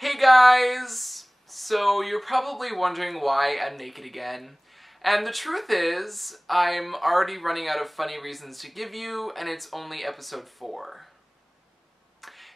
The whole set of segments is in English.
Hey guys! So you're probably wondering why I'm naked again. And the truth is, I'm already running out of funny reasons to give you, and it's only episode 4.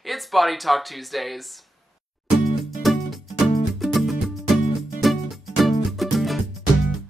It's Body Talk Tuesdays.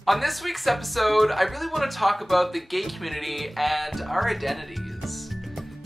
On this week's episode, I really want to talk about the gay community and our identities.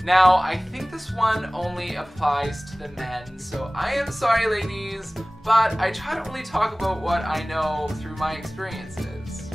Now, I think this one only applies to the men, so I am sorry ladies, but I try to only talk about what I know through my experiences.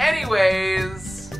Anyways,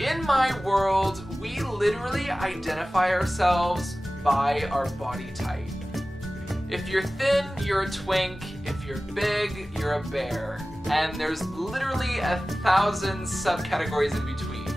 in my world, we literally identify ourselves by our body type. If you're thin, you're a twink. If you're big, you're a bear. And there's literally a thousand subcategories in between.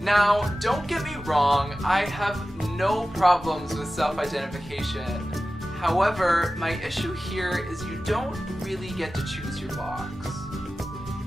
Now, don't get me wrong, I have no problems with self-identification. However, my issue here is you don't really get to choose your box.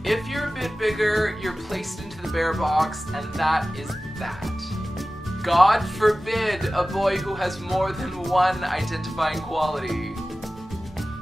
If you're a bit bigger, you're placed into the bear box, and that is that. God forbid a boy who has more than one identifying quality.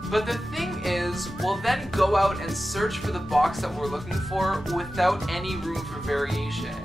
But the thing is, we'll then go out and search for the box that we're looking for without any room for variation.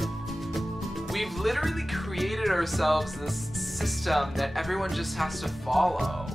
We've literally created ourselves this system that everyone just has to follow.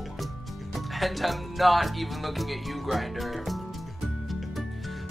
And I'm not even looking at you, Grindr.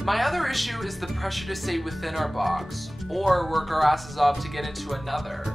My other issue is the pressure to stay within our box, or work our asses off to get into another.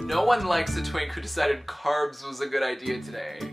No one likes a twink who decided carbs was a good idea today.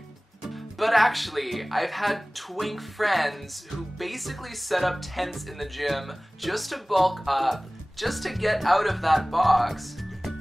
But actually, I've had twink friends who basically set up tents in the gym just to bulk up, just to get out of that box,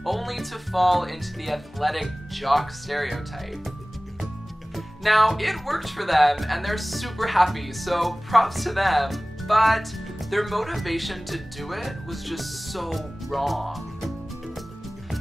only to fall into the athletic jock stereotype. Now, it worked for them and they're super happy, so props to them, but their motivation to do it was just so wrong.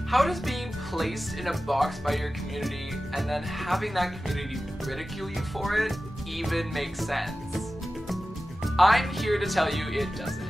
How does being placed in a box by your community and then having that community ridicule you for it even make sense? I'm here to tell you it doesn't.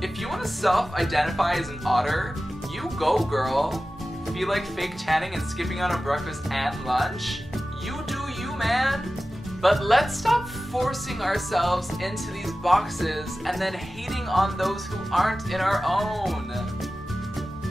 If you want to self-identify as an otter, you go girl. Feel like fake tanning and skipping out on breakfast and lunch? You do you, man. But let's stop forcing ourselves into these boxes and then hating on those who aren't in our own.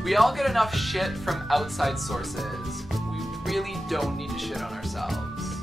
We all get enough shit from outside sources. We really don't need to shit on ourselves.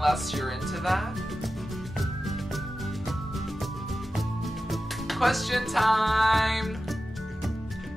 Unless you're into that. Question time!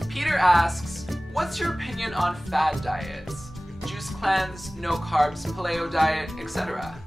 Peter asks, what's your opinion on fad diets? Juice cleanse, no carbs, paleo diet, etc.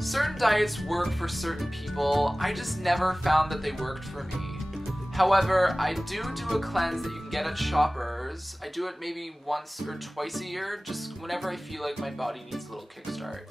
Certain diets work for certain people, I just never found that they worked for me. However, I do do a cleanse that you can get at Shoppers. I do it maybe once or twice a year, just whenever I feel like my body needs a little kickstart.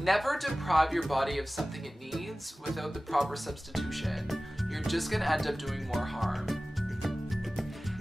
Never deprive your body of something it needs without the proper substitution. You're just gonna end up doing more harm.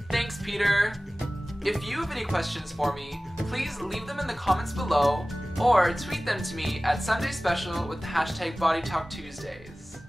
Thanks, Peter! If you have any questions for me, please leave them in the comments below or tweet them to me at Someday Special with the hashtag Body Talk BodyTalkTuesdays.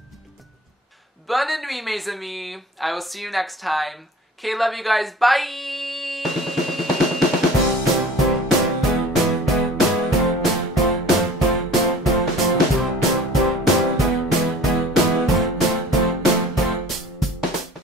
Bonne nuit, mes amis. I will see you next time. Okay, love you guys. Bye!